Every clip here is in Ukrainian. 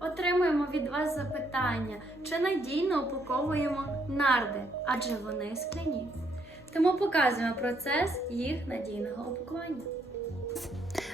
Отримуємо від вас запитання, чи надійно упаковуємо нарди, адже вони скляні. Тому показуємо процес їх надійного упакування.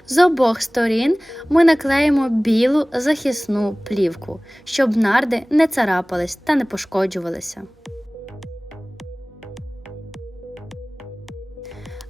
З обох сторін ми наклеїмо білу захисну плівку, щоб нарди не царапались та не пошкоджувалися.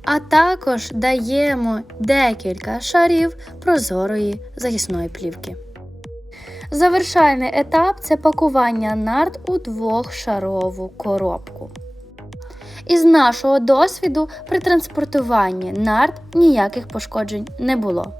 А також даємо декілька шарів прозорої захисної плівки. Завершальний етап це пакування нард у двохшарову коробку. Із нашого досвіду при транспортуванні нард ніяких пошкоджень не було.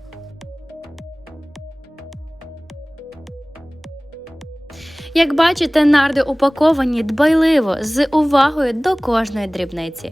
Як бачите, нарди упаковані дбайливо з увагою до кожної дрібниці.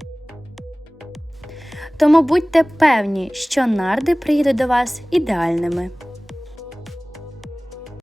Тому будьте певні, що нарди приїдуть до вас ідеальними.